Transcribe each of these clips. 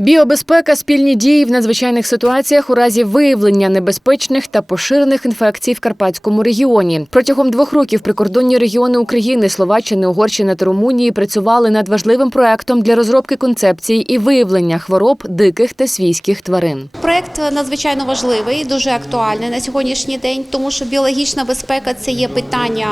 Біобезпека, спільні дії в надзвичайних ситуаціях у разі виявлення небезпечних та поширених інфекцій в Карпатському регіоні. Протягом двох років прикордонні регіони України, Словаччини, Угорщини та Румунії працювали над важливим проектом для розробки концепції і виявлення хвороб диких та свійських тварин. Проект надзвичайно важливий, дуже актуальний на сьогоднішній день, тому що біологічна безпека це є питання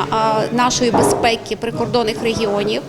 нашої безпеки прикордонних регіонів.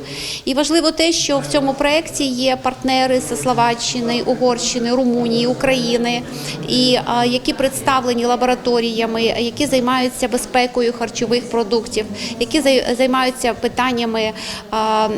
І важливо те, що в цьому проекті є партнери зі Словаччини, Угорщини, Румунії, України, і які представлені лабораторіями, які займаються безпекою харчових продуктів, які займаються питаннями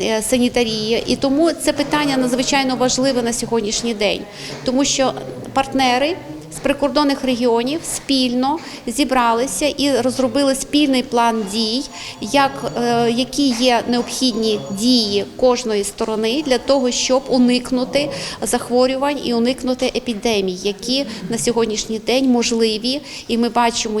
е, санітарії. І тому це питання надзвичайно важливе на сьогоднішній день, тому що партнери з прикордонних регіонів спільно зібралися і розробили спільний план дій, як, е, які є необхідні дії кожної сторони для того, щоб уникнути захворювань і уникнути епідемій, які на сьогоднішній день можливі. І ми бачимо,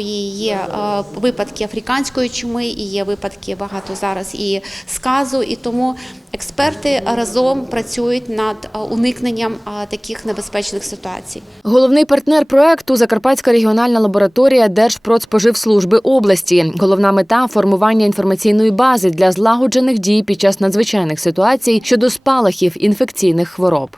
і є е, випадки африканської чуми, і є випадки багато зараз і сказу. І тому експерти разом працюють над уникненням таких небезпечних ситуацій. Головний партнер проекту Закарпатська регіональна лабораторія Держпродспоживслужби області. Головна мета формування інформаційної бази для злагоджених дій під час надзвичайних ситуацій щодо спалахів інфекційних хвороб.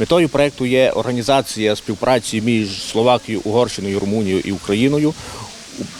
Метою проекту є організація співпраці між Словакією, Угорщиною, Румунією і Україною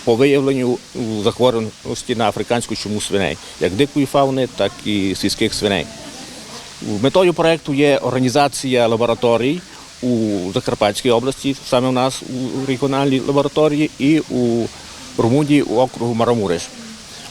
по виявленню захворюваності на африканську чуму свиней, як дикої фауни, так і сільських свиней. Метою проекту є організація лабораторій у Закарпатській області, саме у нас у регіональній лабораторії, і у Румунії у округу Марамуриш.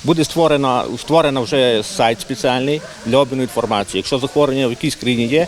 Буде створено, створено вже сайт спеціальний для обміну інформації. Якщо захворювання в якійсь країні є,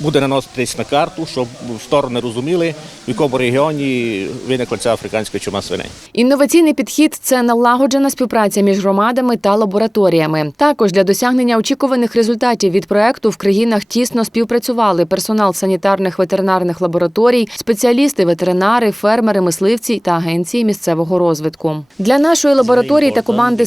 буде наноситись на карту, щоб сторони розуміли, в якому регіоні виникла ця африканська чума свиней. Інноваційний підхід це налагоджена співпраця між громадами та лабораторіями. Також для досягнення очікуваних результатів від проекту в країнах тісно співпрацювали персонал санітарних ветеринарних лабораторій, спеціалісти, ветеринари, фермери, мисливці та агенції місцевого розвитку. Для нашої лабораторії та команди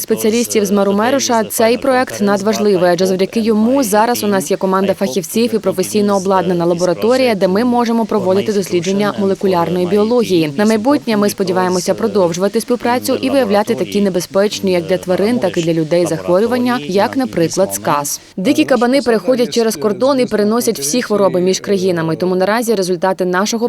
спеціалістів з Марумеруша цей проект надважливий, адже завдяки йому зараз у нас є команда фахівців і професійно обладнана лабораторія, де ми можемо проводити дослідження молекулярної біології. На майбутнє ми сподіваємося продовжувати співпрацю і виявляти такі небезпечні як для тварин, так і для людей захворювання, як, наприклад, сказ. Дикі кабани переходять через кордон і переносять всі хвороби між країнами. Тому наразі результати нашого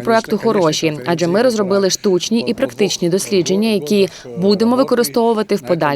проекту хороші, адже ми розробили штучні і практичні дослідження, які будемо використовувати в подальшому.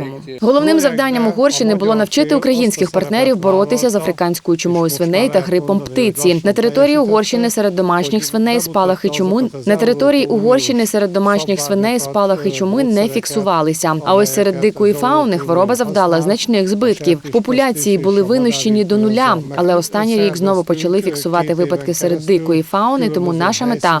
Головним завданням Угорщини було навчити українських партнерів боротися з африканською чумою свиней та грипом птиці. На території Угорщини серед домашніх свиней спалахи чуми на території Угорщини серед домашніх свиней спалахи чуми не фіксувалися. А ось серед дикої фауни хвороба завдала значних збитків. Популяції були винищені до нуля, але останній рік знову почали фіксувати випадки серед дикої фауни. Тому наша мета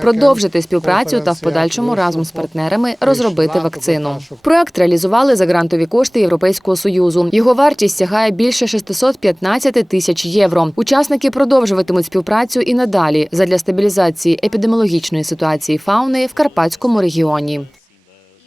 продовжити співпрацю та в подальшому разом з партнерами розробити вакцину. Проект реалізували за грантові кошти Європейського союзу. Його вартість сягає більше 615 тисяч євро. Учасники продовжуватимуть співпрацю і надалі задля стабілізації епідеміологічної ситуації фауни в Карпатському регіоні.